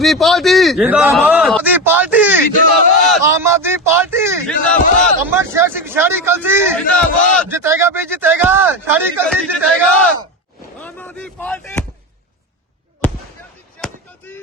ਆਦਮੀ ਪਾਰਟੀ ਜਿੰਦਾਬਾਦ ਆਦਮੀ ਪਾਰਟੀ ਜਿੰਦਾਬਾਦ ਆਮ ਆਦਮੀ ਪਾਰਟੀ ਜਿੰਦਾਬਾਦ ਅਮਰ ਸ਼ੇਰ ਸਿੰਘ ਸ਼ਾੜੀ ਕਲਸੀ ਜਿੰਦਾਬਾਦ ਜਿੱਤੇਗਾ ਵੀ ਜਿੱਤੇਗਾ ਸ਼ਾੜੀ ਕਲਸੀ ਜਿੱਤੇਗਾ ਆਮ ਆਦਮੀ ਪਾਰਟੀ ਅਮਰ ਸ਼ੇਰ ਸਿੰਘ ਸ਼ਾੜੀ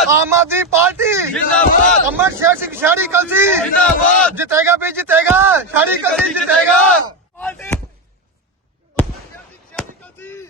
ਕਲਸੀ ਆਮ ਆਦਮੀ ਪਾਰਟੀ ਅਮਰ ਸ਼ੇਰ ਸਿੰਘ ਸ਼ਾੜੀ ਕਲਸੀ ਜਿੰਦਾਬਾਦ! ਆਮ ਆਦਮੀ ਪਾਰਟੀ! ਜਿੰਦਾਬਾਦ! ਅਮਰ ਸ਼ੇਰ ਸਿੰਘ ਸ਼ਾੜੀ ਕਲਸੀ! ਜਿੰਦਾਬਾਦ! ਜਿੱਤੇਗਾ ਵੀ ਜਿੱਤੇਗਾ ਸ਼ਾੜੀ ਕਲਸੀ ਜਿੱਤੇਗਾ! ਪਾਰਟੀ ਅਮਰ ਸ਼ੇਰ ਸਿੰਘ ਸ਼ਾੜੀ ਕਲਸੀ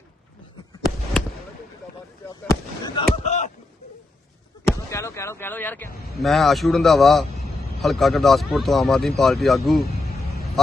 ਕਹਿ ਲੋ ਕਹਿ ਲੋ ਕਹਿ ਲੋ ਯਾਰ ਕਹਿ- ਮੈਂ ਆਸ਼ੂ ਰੰਧਾਵਾ ਹਲਕਾ ਗੁਰਦਾਸਪੁਰ ਤੋਂ ਆਮ ਆਦਮੀ ਪਾਰਟੀ ਆਗੂ।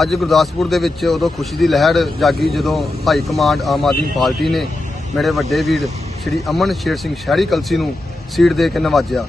ਅੱਜ ਗੁਰਦਾਸਪੁਰ ਦੇ ਵਿੱਚ ਉਦੋਂ ਖੁਸ਼ੀ ਦੀ ਲਹਿਰ ਜਾਗੀ ਜਦੋਂ high command Aam Aadmi party ਨੇ ਮੇਰੇ ਵੱਡੇ ਵੀਰ ਸ਼੍ਰੀ ਅਮਨ ਸ਼ੇਰ ਸਿੰਘ ਸ਼ਹਿਰੀ ਕਲਸੀ ਨੂੰ ਸੀਟ ਦੇ ਕੇ ਨਵਾਜਿਆ।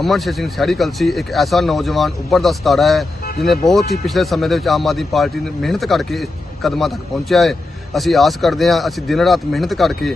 ਅਮਨ ਸ਼ੇਰ ਸਿੰਘ ਸ਼ਹਿਰੀ ਕਲਸੀ ਇੱਕ ਐਸਾ ਨੌਜਵਾਨ ਉੱਭਰਦਾ ਸਤਾਰਾ ਹੈ ਜਿਨੇ ਬਹੁਤ ਹੀ ਪਿਛਲੇ ਸਮੇਂ ਦੇ ਵਿੱਚ ਆਮ ਆਦਮੀ ਪਾਰਟੀ ਨੇ ਮਿਹਨਤ ਕਰਕੇ ਇਸ ਕਦਮਾਂ ਤੱਕ ਪਹੁੰਚਿਆ ਹੈ। ਅਸੀਂ ਆਸ ਕਰਦੇ ਹਾਂ, ਅਸੀਂ ਦਿਨ ਰਾਤ ਮਿਹਨਤ ਕਰਕੇ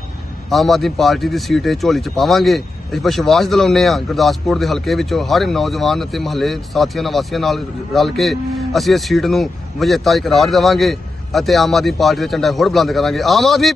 ਆਮ ਆਦਮੀ ਪਾਰਟੀ ਦੀ ਸੀਟ ਇਹ ਝੋਲੀ ਚ ਪਾਵਾਂਗੇ। ਅਸੀਂ ਵਿਸ਼ਵਾਸ ਦਿਲਾਉਂਦੇ ਹਾਂ, ਗੁਰਦਾਸਪੁਰ ਦੇ ਹਲਕੇ ਵਿੱਚੋਂ ਹਰ ਨੌਜਵਾਨ ਅਤੇ ਮਹੱਲੇ ਸਾਥੀਆਂ, ਨਿਵਾਸੀਆਂ ਨਾਲ ਰਲ ਕੇ ਅਸੀਂ ਇਸ ਸੀਟ ਨੂੰ ਵਿਜੇਤਾ ਇਕਰਾਰ ਦੇਵਾਂਗੇ ਅਤੇ ਆਮ ਆਦਮੀ ਪਾਰਟੀ ਦਾ ਝੰਡਾ ਹੋਰ ਬੁਲੰਦ ਕਰਾਂਗੇ। ਆਮ ਆਦਮੀ